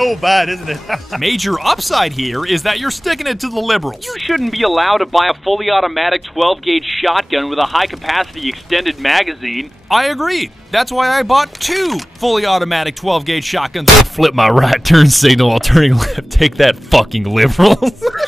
so bad, isn't it? Major upside here is that you're sticking it to the liberals. You shouldn't be allowed to buy a fully automatic 12 gauge shotgun with a high capacity extended magazine. I agree. That's why I bought two fully automatic 12 gauge shotguns. Flip my right turn signal while turning left. Take that fucking liberals.